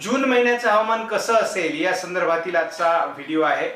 जून महिन्याचं हवामान कसं असेल या संदर्भातील आजचा व्हिडिओ आहे.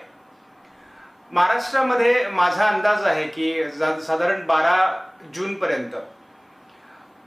महाराष्ट्रामध्ये माझा अंदाज आहे की जा- साधारण बारा जूनपर्यंत.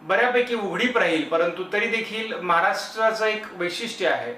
बऱ्यापैकी उघडीप राहील परंतु तरी देखील महाराष्ट्राचं एक वैशिष्ट्य आहे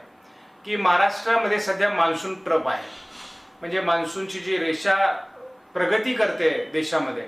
की महाराष्ट्रामध्ये सध्या मान्सून ट्रप आहे. म्हणजे मान्सूनची जी रेषा प्रगती करते देशामध्ये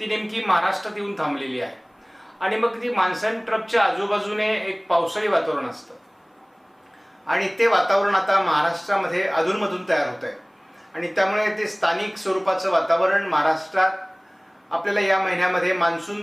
ती नेमकी महाराष्ट्रात येऊन थांबलेली आहे. आणि मग ती मान्सून ट्रपच्या आजूबाजूने एक पावसाळी वातावरण असतं. आणि ते वातावरण आता महाराष्ट्रामध्ये अधूनमधून तयार होत आहे आणि त्यामुळे ते स्थानिक स्वरूपाचं वातावरण महाराष्ट्रात आपल्याला या महिन्यामध्ये मान्सून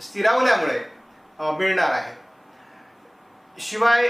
स्थिरावल्यामुळे मिळणार आहे. शिवाय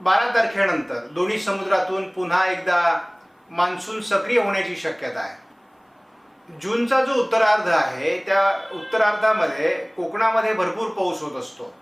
बारा तारखेनंतर दोन्ही समुद्रातून पुन्हा एकदा मान्सून सक्रिय होण्याची शक्यता आहे. जूनचा जो उत्तरार्ध आहे त्या उत्तरार्धामध्ये कोकणामध्ये भरपूर पाऊस होत असतो.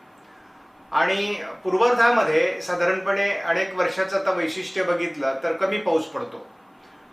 आणि पूर्वार्धामध्ये साधारणपणे अनेक वर्षाचं आता वैशिष्ट्य बघितलं तर कमी पाऊस पडतो.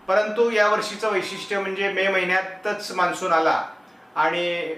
परंतु या वर्षीचं वैशिष्ट्य म्हणजे मे महिन्यातच मान्सून आला आणि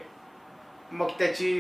मग त्याची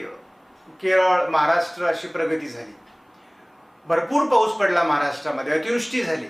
केरळ महाराष्ट्र अशी प्रगती झाली. भरपूर पाऊस पडला महाराष्ट्रामध्ये अतिवृष्टी झाली.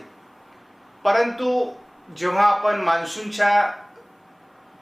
परंतु जेव्हा आपण मान्सूनच्या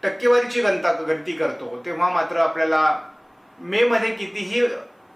टक्केवारीची गणता गणती करतो तेव्हा मात्र आपल्याला मे मध्ये कितीही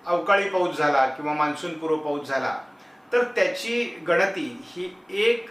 अवकाळी पाऊस झाला किंवा मान्सून पूर्व पाऊस झाला तर त्याची गणती ही एक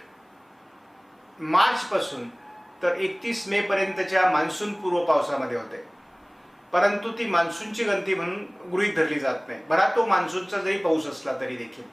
मार्चपासून तर एकतीस मेपर्यंतच्या मान्सूनपूर्व मान्सून पूर्व पावसामध्ये होते. परंतु ती मान्सूनची गणती म्हणून गृहीत धरली जात नाही. बरा तो मान्सूनचा जरी पाऊस असला तरी देखील.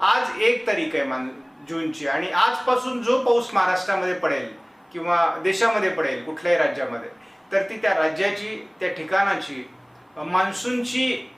आज एक तारीख आहे मान जूनची आणि आजपासून जो पाऊस महाराष्ट्रामध्ये पडेल किंवा देशामध्ये पडेल कुठल्याही राज्यामध्ये तर ती त्या राज्याची त्या ठिकाणाची मान्सूनची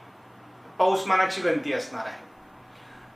पाऊसमानाची गणती असणार आहे.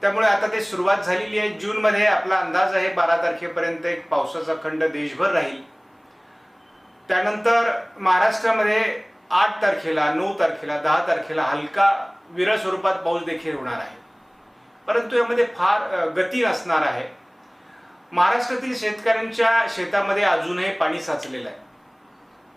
त्यामुळे आता ते सुरुवात झालेली आहे. जूनमध्ये आपला अंदाज आहे बारा तारखेपर्यंत एक पावसाचा खंड देशभर राहील. त्यानंतर महाराष्ट्रामध्ये आठ तारखेला नऊ तारखेला दहा तारखेला हलका विरळ स्वरूपात पाऊस देखील होणार आहे. परंतु यामध्ये फार गती असणार आहे. महाराष्ट्रातील शेतकऱ्यांच्या शेतामध्ये अजूनही पाणी साचलेलं आहे.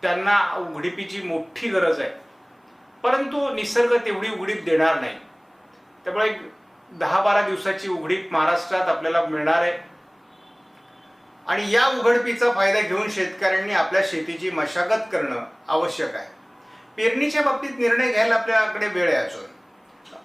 त्यांना उघडीपीची मोठी गरज आहे. परंतु निसर्ग तेवढी उघडीप देणार नाही. त्यामुळे एक दहा बारा दिवसाची उघडीप महाराष्ट्रात आपल्याला मिळणार आहे. आणि या उघडपीचा फायदा घेऊन शेतकऱ्यांनी आपल्या शेतीची मशागत करणं आवश्यक आहे. पेरणीच्या बाबतीत निर्णय घ्यायला आपल्याकडे वेळ आहे अजून.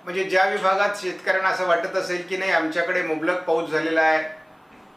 म्हणजे ज्या विभागात शेतकऱ्यांना असं वाटत असेल की नाही आमच्याकडे मुबलक पाऊस झालेला आहे.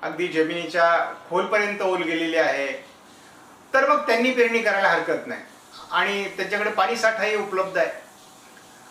अगदी जमिनीच्या खोलपर्यंत ओल गेलेली आहे. तर मग त्यांनी पेरणी करायला हरकत नाही. आणि त्यांच्याकडे पाणी साठाही उपलब्ध आहे.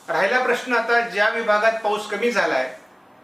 राहिला प्रश्न आता ज्या विभागात पाऊस कमी झाला आहे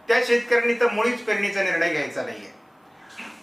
त्या शेतकऱ्यांनी तर मुळीच पेरणीचा निर्णय घ्यायचा नाहीये.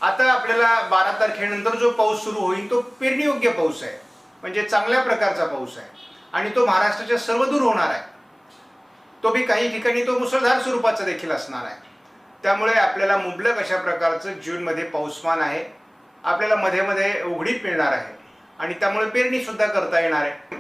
आता आपल्याला बारा तारखेनंतर जो पाऊस सुरू होईल तो पेरणीयोग्य पाऊस आहे. म्हणजे चांगल्या प्रकारचा पाऊस आहे. आणि तो महाराष्ट्राच्या सर्वदूर होणार आहे. तो बी काही ठिकाणी तो मुसळधार स्वरूपाचा देखील असणार आहे. त्यामुळे आपल्याला मुबलक अशा प्रकारचं जूनमध्ये पाऊसमान आहे. आपल्याला मध्ये मध्ये उघडीप मिळणार आहे. आणि त्यामुळे पेरणी सुद्धा करता येणार आहे.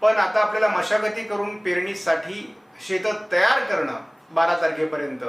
पण आता आपल्याला मशागती करून पेरणीसाठी शेतं तयार करणं बारा तारखेपर्यंत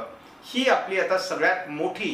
ही आपली आता सगळ्यात मोठी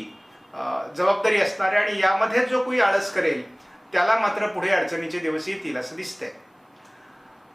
जबाबदारी असणार आहे आणि यामध्ये जो कोणी आळस करेल त्याला मात्र पुढे अडचणीचे दिवस येतील असं दिसतंय.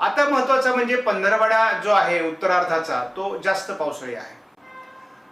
आता महत्त्वाचा म्हणजे पंधरवाडा जो आहे उत्तरार्धाचा तो जास्त पावसाळी आहे.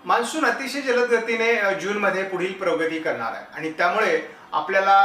मान्सून अतिशय जलद गतीने जूनमध्ये पुढील प्रगती करणार आहे. आणि त्यामुळे आपल्याला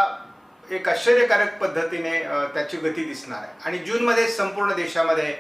एक आश्चर्यकारक पद्धतीने त्याची गती दिसणार आहे. आणि जूनमध्ये संपूर्ण देशामध्ये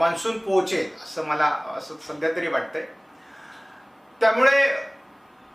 मान्सून पोहोचेल असं मला असं सध्या तरी वाटतंय. त्यामुळे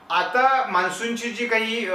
आता मान्सूनची जी काही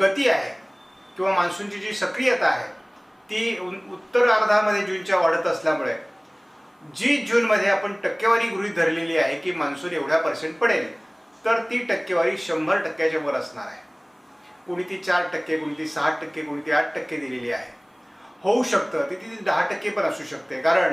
गती आहे किंवा मान्सूनची जी सक्रियता आहे ती उत्तर अर्धामध्ये जूनच्या वाढत असल्यामुळे जी जूनमध्ये आपण टक्केवारी गृहीत धरलेली आहे की मान्सून एवढ्या पर्सेंट पडेल तर ती टक्केवारी शंभर टक्क्याच्या वर असणार आहे. कोणी ती चार टक्के कोणी ती सहा टक्के कोणी ती आठ टक्के दिलेली आहे. होऊ शकतं ती ती दहा टक्के पण असू शकते. कारण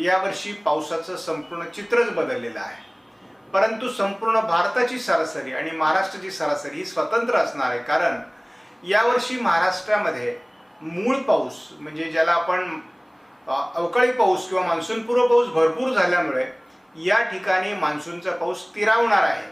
यावर्षी पावसाचं संपूर्ण चित्रच बदललेलं आहे. परंतु संपूर्ण भारताची सरासरी आणि महाराष्ट्राची सरासरी ही स्वतंत्र असणार आहे. कारण यावर्षी महाराष्ट्रामध्ये मूळ पाऊस म्हणजे ज्याला आपण अवकाळी पाऊस किंवा मान्सूनपूर्व पाऊस भरपूर झाल्यामुळे या ठिकाणी मान्सूनचा पाऊस तिरावणार आहे.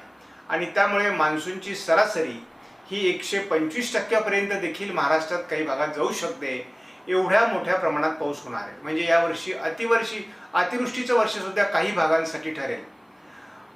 आणि त्यामुळे मान्सूनची सरासरी ही एकशे पंचवीस टक्क्यापर्यंत देखील महाराष्ट्रात काही भागात जाऊ शकते. एवढ्या मोठ्या प्रमाणात पाऊस होणार आहे. म्हणजे यावर्षी अतिवर्षी अतिवृष्टीचं वर्ष सुद्धा काही भागांसाठी ठरेल.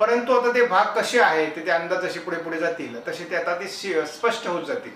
परंतु आता ते भाग कसे आहेत ते ते अंदाज जसे पुढे पुढे जातील तसे ते आता ते स्पष्ट होत जातील.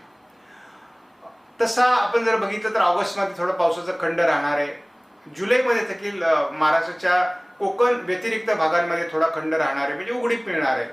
तसा आपण जर बघितलं तर ऑगस्टमध्ये थोडं पावसाचा खंड राहणार आहे. जुलैमध्ये देखील महाराष्ट्राच्या कोकण व्यतिरिक्त भागांमध्ये थोडा खंड राहणार आहे. म्हणजे उघडीप मिळणार आहे.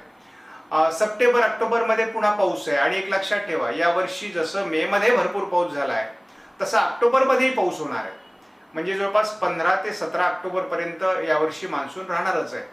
सप्टेंबर ऑक्टोबरमध्ये पुन्हा पाऊस आहे. आणि एक लक्षात ठेवा यावर्षी जसं मेमध्ये भरपूर पाऊस झाला आहे तसा ऑक्टोबरमध्येही पाऊस होणार आहे. म्हणजे जवळपास पंधरा ते सतरा ऑक्टोबरपर्यंत यावर्षी मान्सून राहणारच आहे.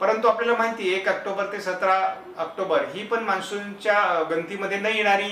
परंतु आपल्याला माहिती आहे एक ऑक्टोबर ते सतरा ऑक्टोबर ही पण मान्सूनच्या गंतीमध्ये गणतीमध्ये न येणारी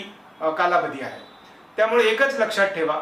कालावधी आहे. त्यामुळे एकच लक्षात ठेवा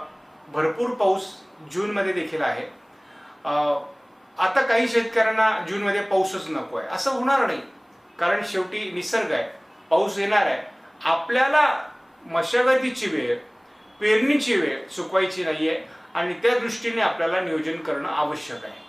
भरपूर पाऊस जूनमध्ये देखील आहे. आता काही शेतकऱ्यांना जूनमध्ये पाऊसच नको आहे असं होणार नाही. कारण शेवटी निसर्ग आहे पाऊस येणार आहे. आपल्याला मशागतीची वेळ पेरणीची वेळ चुकवायची नाही आहे आणि त्या दृष्टीने आपल्याला नियोजन करणं आवश्यक आहे.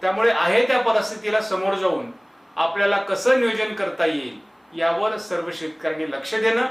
त्यामुळे आहे त्या परिस्थितीला समोर जाऊन आपल्याला कसं नियोजन करता येईल यावर सर्व शेतकऱ्यांनी लक्ष देणं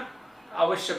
आवश्यक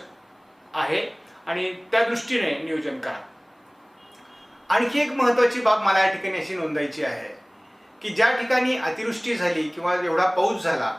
आहे आणि त्या दृष्टीने नियोजन करा. आणखी एक महत्वाची बाब मला या ठिकाणी अशी नोंदायची आहे. की ज्या ठिकाणी अतिवृष्टी झाली किंवा एवढा पाऊस झाला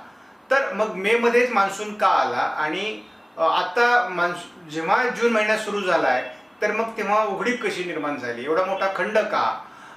तर मग मे मध्येच मान्सून का आला? आणि आता मान्सून जेव्हा जून महिना सुरू झाला आहे तर मग तेव्हा उघडीप कशी निर्माण झाली? एवढा मोठा खंड का?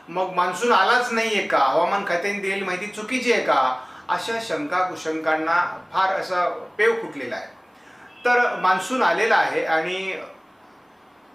मग मान्सून आलाच नाहीये का? हवामान खात्याने दिलेली माहिती चुकीची आहे का? अशा शंका कुशंकांना फार असा पेव फुटलेला आहे. तर मान्सून आलेला आहे आणि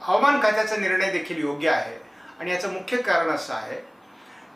हवामान खात्याचा निर्णय देखील योग्य आहे. आणि याचं मुख्य कारण असं आहे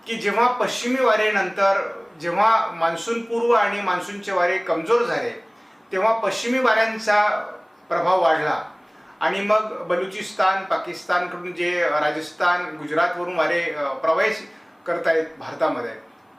की जेव्हा पश्चिमी वारेनंतर जेव्हा मान्सून पूर्व आणि मान्सूनचे वारे कमजोर झाले तेव्हा पश्चिमी वाऱ्यांचा प्रभाव वाढला. आणि मग बलुचिस्तान पाकिस्तानकडून जे राजस्थान गुजरातवरून वारे प्रवेश करत आहेत भारतामध्ये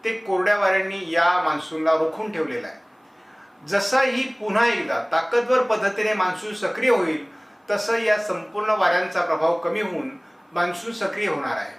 ते कोरड्या वाऱ्यांनी या मान्सूनला रोखून ठेवलेलं आहे. जसा ही पुन्हा एकदा ताकदवर पद्धतीने मान्सून सक्रिय होईल तसं या संपूर्ण वाऱ्यांचा प्रभाव कमी होऊन मान्सून सक्रिय होणार आहे.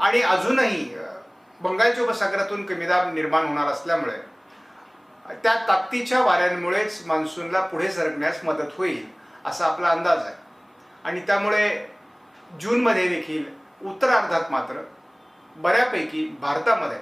आणि अजूनही बंगालच्या उपसागरातून कमी दाब निर्माण होणार असल्यामुळे त्या ताकदीच्या वाऱ्यांमुळेच मान्सूनला पुढे सरकण्यास मदत होईल असा आपला अंदाज आहे. आणि त्यामुळे जूनमध्ये देखील उत्तरार्धात मात्र बऱ्यापैकी भारतामध्ये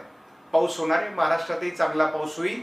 पाऊस होणार आहे. महाराष्ट्रातही चांगला पाऊस होईल.